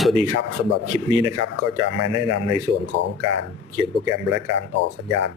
สวัสดีครับสำหรับคลิปนี้นะครับก็จะมาแนะนำในส่วนของการเขียนโปรแกรมและการต่อสัญญาณ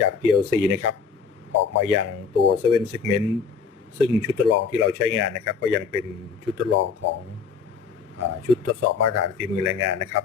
จาก PLC นะครับ ออกมายังตัว 7 segment ซึ่งชุดทดลองที่เราใช้งานนะครับ ก็ยังเป็นชุดทดลองของอชุดทดสอบมาตรฐานฝีมือแรงงานนะครับ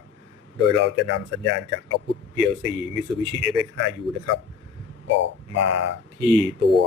โดยเราจะนำสัญญาณจาก output PLC Mitsubishi FX5U นะครับ ออกมาที่ตัว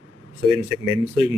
7 segment ซึ่ง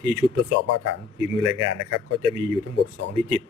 ที่ชุดทดสอบมาตรฐานฝีมือแรงงานนะครับ ก็จะมีอยู่ทั้งหมด 2 ดิจิต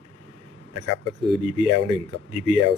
นะครับ ก็คือ DPL 1 กับ DPL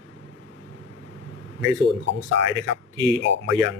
2 ในส่วนของสายนะครับที่ออกมายัง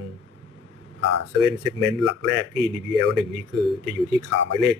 อ่า7 segment หลักแรกที่ DPL 1 นี่คือจะอยู่ที่ขาหมายเลข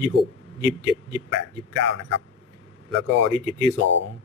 26 27 28 29 นะครับ แล้วก็ดิจิตที่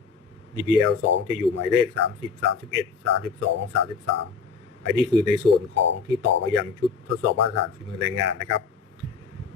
2 DPL 2 จะอยู่หมายเลข 30 31 32 33 อันนี้คือในส่วนของที่ต่อมายังชุดทดสอบมาตรฐานฝีมือแรงงานนะครับ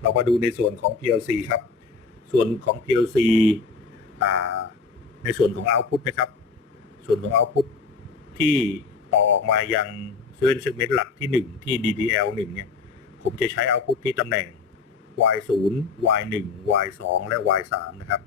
เรามาดูในส่วนของ PLC ครับ ส่วนของ PLC ในส่วนของ output นะครับ ส่วนของ output ที่ต่อออกมายังเส้น segment หลักที่ 1 ที่ DPL 1เนี่ย ผมจะใช้ output ที่ตำแหน่ง Y 0 Y 1 Y 2และ Y 3นะครับ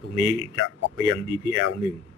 ตรงนี้จะออกไปยัง DPL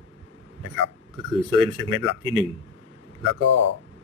1นะครับ ก็คือเส้น segment หลักที่ 1 แล้วก็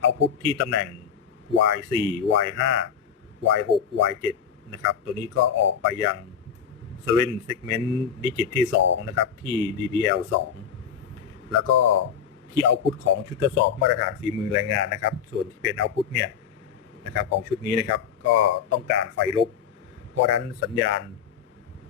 output ที่ตำแหน่ง Y 4 Y 5 Y 6 Y 7นะครับ ตัวนี้ก็ออกไปยัง 7 segment ดิจิตที่ 2 นะครับ ที่ DPL 2 แล้วก็ที่เอาพุทของชุดทดสอบมาตรฐานฝีมือแรงงานนะครับ ส่วนที่เป็นเอาพุทเนี่ยนะครับของชุดนี้นะครับ ก็ต้องการไฟลบ เพราะนั้นสัญญาณ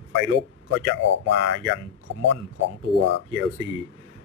ไฟลบก็จะออกมายัง common ของตัว PLC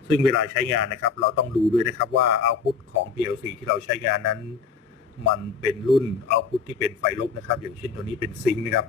ซึ่งเวลาใช้งานนะครับ เราต้องดูด้วยนะครับว่า output ของ PLC ที่เราใช้งานนั้น มันเป็นรุ่น output ที่เป็นไฟลบนะครับ อย่างเช่นตัวนี้เป็นซิงค์นะครับ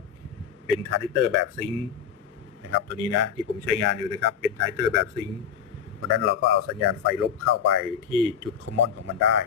เป็นทรานซิเตอร์แบบซิงค์นะครับ ตัวนี้นะที่ผมใช้งานอยู่นะครับ เป็นทรานซิเตอร์แบบซิงค์เพราะนั้นเราก็เอาสัญญาณไฟลบเข้าไปที่จุดคอมมอนของมันได้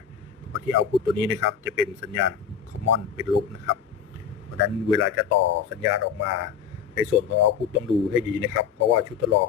เพราะที่เอาพุตตัวนี้นะครับ จะเป็นสัญญาณคอมมอนเป็นลบนะครับ เพราะนั้นเวลาจะต่อสัญญาณออกมา ในส่วนของเอาพุตต้องดูให้ดีนะครับ เพราะว่าชุดทดลอง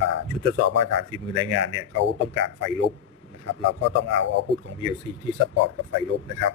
อชุดทดสอบมาตรฐานฝีมือแรงงานเนี่ยเขาต้องการไฟลบนะครับ เราก็ต้องเอาเอาพุตของ PLC ที่ซัพพอร์ตกับไฟลบนะครับ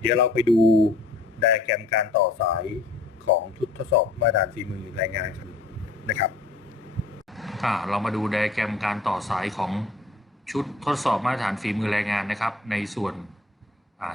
เดี๋ยวเราไปดูไดอะแกรมการต่อสาย ของชุดทดสอบมาตรฐานฝีมือแรงงานนะครับอ่าเรามาดูไดอะแกรมการต่อสายของชุดทดสอบมาตรฐานฝีมือแรงงานนะครับ ในส่วน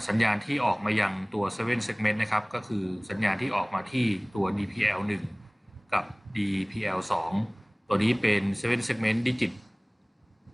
สัญญาณที่ออกมายังตัว 7 segment นะครับ ก็คือสัญญาณที่ออกมาที่ตัว DPL 1 กับ DPL 2 ตัวนี้เป็น 7 segment ดิจิต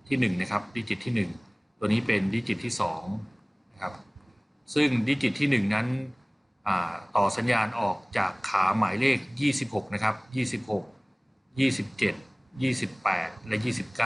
ที่1นะครับดิจิตที่ 1 ตัวนี้เป็นดิจิตที่2นะครับซึ่งดิจิตที่ 1 นั้น ต่อสัญญาณออกจากขาหมายเลข 26 นะครับ 26 27 28 และ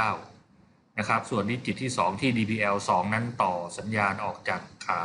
29 นะครับ ส่วนดิจิตที่ 2 ที่ DPL 2 นั้นต่อสัญญาณออกจากขา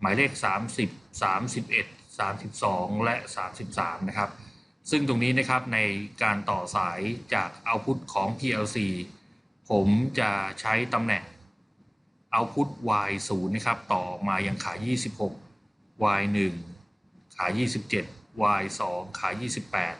หมายเลข 30 31 32 และ 33 นะครับ ซึ่งตรงนี้นะครับในการต่อสายจาก Output ของ PLC ผมจะใช้ตำแหน่ง Output Y 0นะครับ ต่อออกมายังขา 26 Y 1ขาย27 Y 2ขาย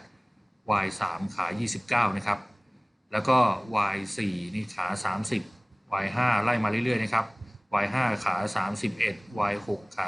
28 Y 3ขาย29 นะครับ แล้วก็ Y 4นี่ขา 30 Y 5ไล่มาเรื่อยๆ นะครับ Y 5ขา 31 Y 6ขา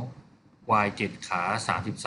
32 Y 7ขา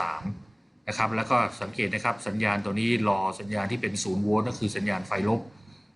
33 นะครับ แล้วก็สังเกตนะครับสัญญาณตัวนี้รอสัญญาณที่เป็น0โวลต์ก็คือสัญญาณไฟลบ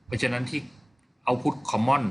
เพราะฉะนั้นที่ Output Common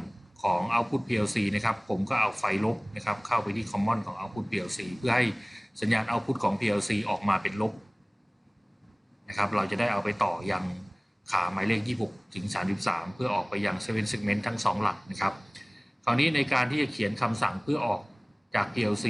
ของ Output PLC นะครับ ผมก็เอาไฟลบนะครับเข้าไปที่ Common ของ Output PLC เพื่อให้สัญญาณ Output ของ PLC ออกมาเป็นลบนะครับ เราจะได้เอาไปต่อยังขาหมายเลข 26 ถึง 33 เพื่อออกไปยัง 7 segment ทั้ง 2 หลักนะครับ คราวนี้ในการที่จะเขียนคำสั่งเพื่อออกจาก PLC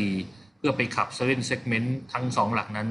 เพื่อไปขับ 7 segment ทั้ง 2 หลักนั้น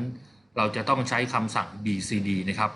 เราจะต้องใช้คำสั่ง BCD นะครับ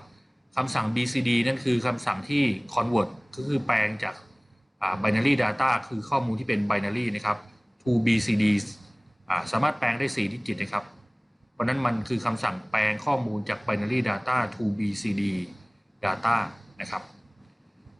คำสั่ง BCD นั่นคือคำสั่งที่ convert ก็คือแปลงจาก binary data คือข้อมูลที่เป็น binary นะครับ to BCD สามารถแปลงได้ 4 ดิจิตนะครับ เพราะนั้นมันคือคำสั่งแปลงข้อมูลจาก binary data to BCD data นะครับ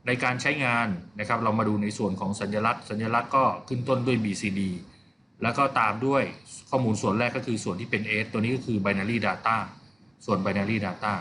ในการใช้งานนะครับ เรามาดูในส่วนของสัญลักษณ์ สัญลักษณ์ก็ขึ้นต้นด้วย BCD แล้วก็ตามด้วยข้อมูลส่วนแรกก็คือส่วนที่เป็น S ตัวนี้ก็คือ binary data ส่วน binary data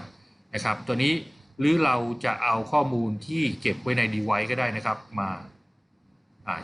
นะครับ ตัวนี้หรือเราจะเอาข้อมูลที่เก็บไว้ใน device ก็ได้นะครับมา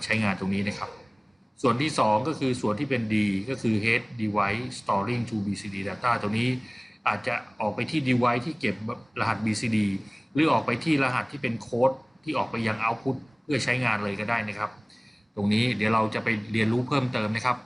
ใช้งานตรงนี้นะครับ ส่วนที่ 2 ก็คือส่วนที่เป็น D ก็คือ head device storing to BCD data ตัวนี้อาจจะออกไปที่ device ที่เก็บรหัส BCD หรือออกไปที่รหัสที่เป็นโค้ดที่ออกไปยัง output เพื่อใช้งานเลยก็ได้นะครับ ตรงนี้เดี๋ยวเราจะไปเรียนรู้เพิ่มเติมนะครับ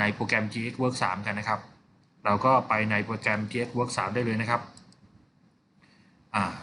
ในโปรแกรม GX Work 3 กันนะครับ เราก็ไปในโปรแกรม GX Work 3 ได้เลยนะครับ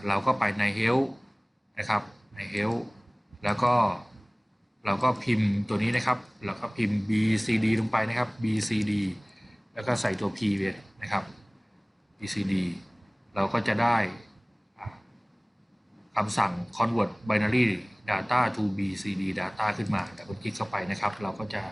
เราก็ไปใน Help นะครับใน Help แล้วก็ เราก็พิมพ์ตัวนี้นะครับแล้วก็พิมพ์ bcd ลงไปนะครับ bcd แล้วก็ใส่ตัว p ไปนะครับ bcd เราก็จะได้คำสั่ง convert binary data to bcd data ขึ้นมาแต่คุณคลิกเข้าไปนะครับ เราก็จะ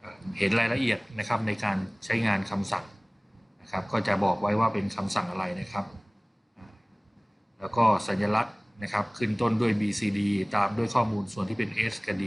เอ่อเห็นรายละเอียดนะครับในการใช้งานคำสั่งนะครับ ก็จะบอกไว้ว่าเป็นคำสั่งอะไรนะครับ แล้วก็สัญลักษณ์ นะครับขึ้นต้นด้วย BCD ตามด้วยข้อมูลส่วนที่เป็น S กับ D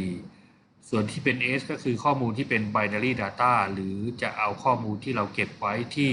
ส่วนที่เป็น S ก็คือข้อมูลที่เป็น binary data หรือจะเอาข้อมูลที่เราเก็บไว้ที่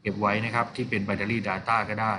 เก็บไว้นะครับที่เป็น binary data ก็ได้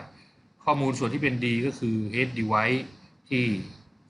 ข้อมูลส่วนที่เป็น D ก็คือ head device ที่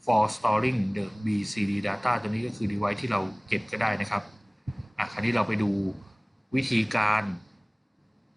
for storing the BCD data ตัวนี้ก็คือ device ที่เราเก็บก็ได้นะครับอะคราวนี้เราไปดูวิธีการ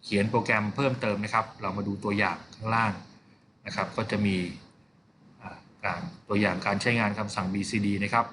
เขียนโปรแกรมเพิ่มเติมนะครับ เรามาดูตัวอย่างข้างล่างนะครับ ก็จะมี การตัวอย่างการใช้งานคำสั่ง BCD นะครับ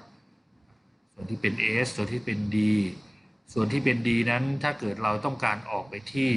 ส่วนที่เป็น S ส่วนที่เป็น D ส่วนที่เป็น D นั้นถ้าเกิดเราต้องการออกไปที่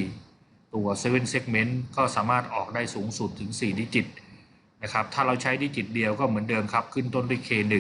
ตัว 7 segment ก็สามารถออกได้สูงสุดถึง 4 ดิจิตนะครับ ถ้าเราใช้ดิจิตเดียวก็เหมือนเดิมครับ ขึ้นต้นด้วย K1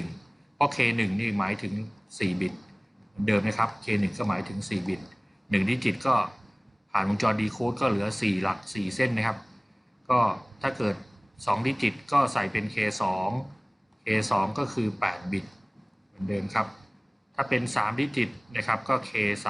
เพราะ K1 นี่หมายถึง 4 บิต เหมือนเดิมนะครับ K1 ก็หมายถึง 4 บิต 1 ดิจิตก็ผ่านวงจร decode ก็เหลือ 4 หลัก 4 เส้นนะครับ ก็ถ้าเกิด 2ดิจิตก็ใส่เป็น K2 K2 ก็คือ 8 บิตเหมือนเดิมครับ ถ้าเป็น 3 ดิจิตนะครับก็ K3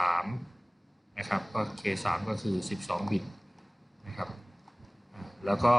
นะครับก็ K3 ก็คือ 12 บิตนะครับแล้วก็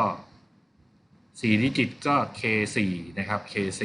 4 ดิจิตก็ K4 นะครับ K4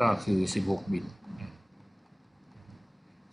ก็คือ 16 บิต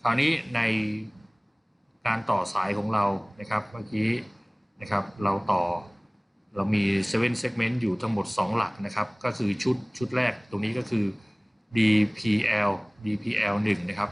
คราวนี้ในการต่อสายของเรานะครับเมื่อกี้นะครับเราต่อ เรามี 7 segment อยู่ทั้งหมด 2 หลักนะครับ ก็คือชุดชุดแรกตรงนี้ก็คือ DPL DPL 1นะครับ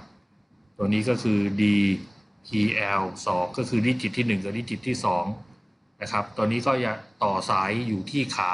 ตัวนี้ก็คือ DPL 2 ก็คือดิจิตที่ 1 กับดิจิตที่ 2 นะครับ ตัวนี้ก็จะต่อสายอยู่ที่ขา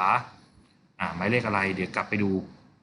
อ่าหมายเลขอะไรเดี๋ยวกลับไปดู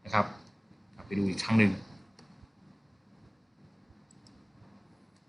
นะครับ กลับไปดูอีกครั้งหนึ่ง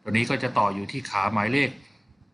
ตัวนี้ก็จะต่ออยู่ที่ขาหมายเลข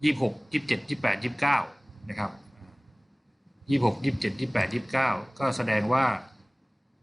26 27 28 29 นะครับ ยี่หกยี่เจ็ดยี่แปดยี่เก้าก็แสดงว่า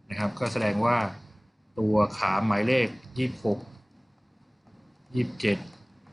นะครับ ก็แสดงว่าตัวขาหมายเลขยี่หกยี่เจ็ด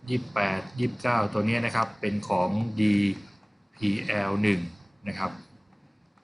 ยี่แปดยี่เก้าตัวนี้นะครับเป็นของ DPL หนึ่งนะครับ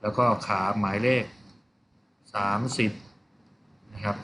แล้วก็ขาหมายเลขสามสิบนะครับ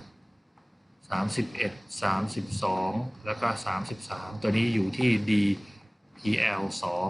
สามสิบเอ็ดสามสิบสองแล้วก็สามสิบสามตัวนี้อยู่ที่ DPL สอง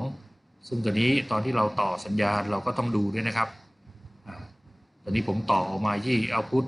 ซึ่งตัวนี้ตอนที่เราต่อสัญญาณเราก็ต้องดูด้วยนะครับอตอนนี้ผมต่อออกมาที่ output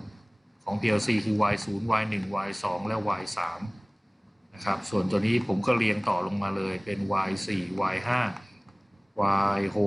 ของ PLC คือ Y0 Y1 Y2 และ Y3 นะครับส่วนตัวนี้ผมก็เรียงต่อลงมาเลยเป็น Y4 Y5 Y6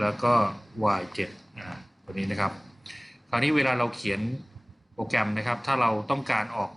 แล้วก็ Y7 อ่าตัวนี้นะครับ คราวนี้เวลาเราเขียนโปรแกรมนะครับ ถ้าเราต้องการออก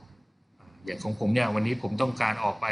อ่าอย่างของผมเนี่ยวันนี้ผมต้องการออกไป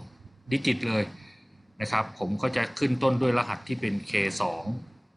2 ดิจิตเลย นะครับ ผมก็จะขึ้นต้นด้วยรหัสที่เป็น K2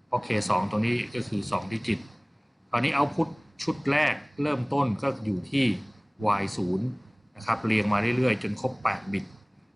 เพราะ K2 ตัวนี้ก็คือ 2 ดิจิตคราวนี้เอาพุทชุดแรกเริ่มต้นก็อยู่ที่ Y0 นะครับเรียงมาเรื่อยๆ จนครบ 8 บิต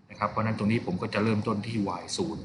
นะครับเพราะนั้นตรงนี้ผมก็จะเริ่มต้นที่ Y0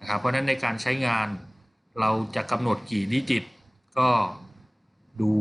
นะครับเพราะฉะนั้นในการใช้งานเราจะกำหนดกี่ดิจิต ก็ดู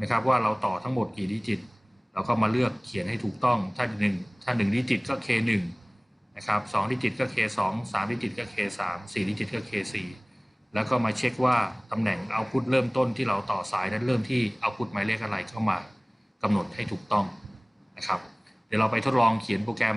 นะครับว่าเราต่อทั้งหมดกี่ดิจิต เราก็มาเลือกเขียนให้ถูกต้องถ้า1ถ้า 1 ดิจิตก็ K1 นะครับสองดิจิตก็ K2 สามดิจิตก็ K3 สี่ดิจิตก็ K4 แล้วก็มาเช็คว่าตำแหน่งเอาพุทเริ่มต้นที่เราต่อสายนั้นเริ่มที่เอาพุทหมายเลขอะไรเข้ามากำหนดให้ถูกต้องนะครับ เดี๋ยวเราไปทดลองเขียนโปรแกรม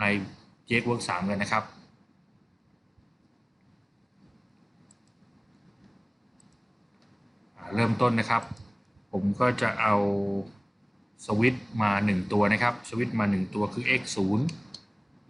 ใน JXWorks 3กันนะครับเริ่มต้นนะครับ ผมก็จะเอาสวิตช์มา 1 ตัวนะครับ สวิตช์มา 1 ตัวคือ x 0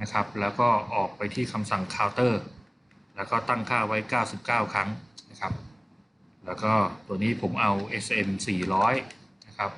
นะครับ แล้วก็ออกไปที่คำสั่ง counter แล้วก็ตั้งค่าไว้ 99 ครั้งนะครับ แล้วก็ตัวนี้ผมเอา sm 400นะครับ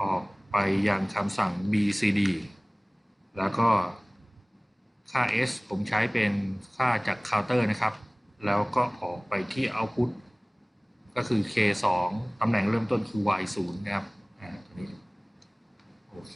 ออกไปยังคำสั่ง bcd แล้วก็ค่า s ผมใช้เป็นค่าจาก counter นะครับ แล้วก็ออกไปที่ output ก็คือ K 2ตำแหน่งเริ่มต้นคือ Y 0นะครับ อ่า ตัวนี้ โอเค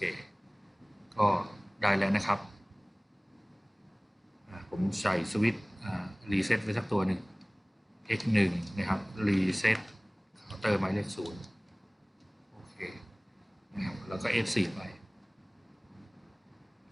ก็ได้แล้วนะครับ ใส่สวิตช์รีเซ็ตไว้สักตัวหนึ่ง x 1นะครับรีเซ็ตเคาน์เตอร์หมายเลขศูนย์โอเคนะครับแล้วก็ f 4ไป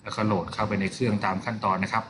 แล้วก็โหลดเข้าไปในเครื่องตามขั้นตอนนะครับ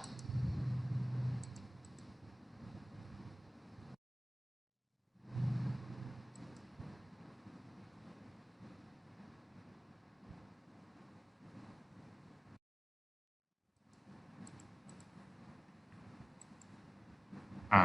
อ่า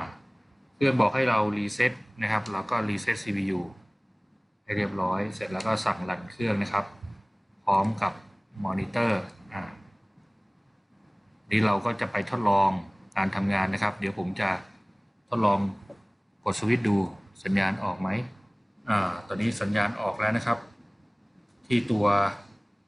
เครื่องบอกให้เรารีเซ็ตนะครับแล้วก็รีเซ็ต CPU ให้เรียบร้อย เสร็จแล้วก็สั่งรันเครื่องนะครับ พร้อมกับมอนิเตอร์อ่านี่เราก็จะไปทดลองการทำงานนะครับ เดี๋ยวผมจะทดลองกดสวิตช์ดูสัญญาณออกไหมอ่าตอนนี้สัญญาณออกแล้วนะครับ ที่ตัว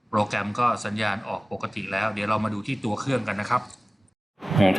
โปรแกรมก็สัญญาณออกปกติแล้ว เดี๋ยวเรามาดูที่ตัวเครื่องกันนะครับ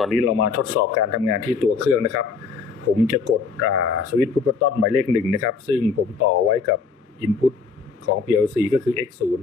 ตอนนี้เรามาทดสอบการทำงานที่ตัวเครื่องนะครับ ผมจะกดสวิตช์พุทบตอนหมายเลขหนึ่งนะครับ ซึ่งผมต่อไว้กับ Input ของ PLC ก็คือ X0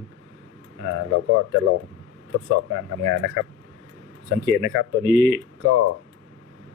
อเราก็จะลองทดสอบการทำงานนะครับ สังเกตนะครับตัวนี้ก็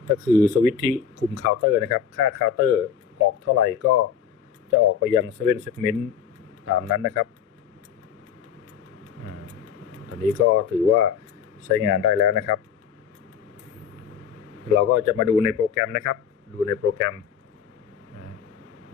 ก็คือสวิตช์ที่คุมเคาน์เตอร์นะครับ ค่าเคาน์เตอร์ออกเท่าไหร่ก็จะออกไปยัง7 segment ตามนั้นนะครับอตอนนี้ก็ถือว่าใช้งานได้แล้วนะครับ เราก็จะมาดูในโปรแกรมนะครับ ดูในโปรแกรม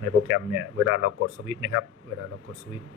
ในโปรแกรมเนี่ยเวลาเรากดสวิตช์นะครับ เวลาเรากดสวิตช์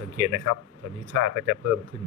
สังเกตนะครับ ตอนนี้ค่าก็จะเพิ่มขึ้น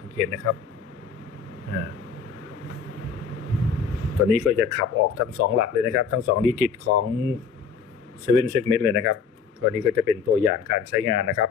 สังเกตนะครับอ่าตอนนี้ก็จะขับออกทั้งสองหลักเลยนะครับ ทั้งสองดิจิตของ7 segment เมนต์เลยนะครับตัวนี้ก็จะเป็นตัวอย่างการใช้งานนะครับ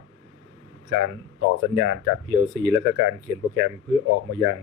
การต่อสัญญาณจาก PLC แล้วก็การเขียนโปรแกรมเพื่อออกมายัง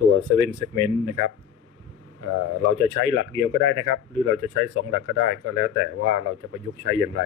ตัว7 segment นต์นะครับ เราจะใช้หลักเดียวก็ได้นะครับ หรือเราจะใช้ 2 หลักก็ได้ ก็แล้วแต่ว่าเราจะประยุกต์ใช้อย่างไร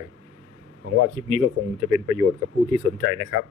หวังว่าคลิปนี้ก็คงจะเป็นประโยชน์กับผู้ที่สนใจนะครับ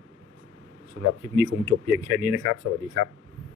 สำหรับคลิปนี้คงจบเพียงแค่นี้นะครับ สวัสดีครับ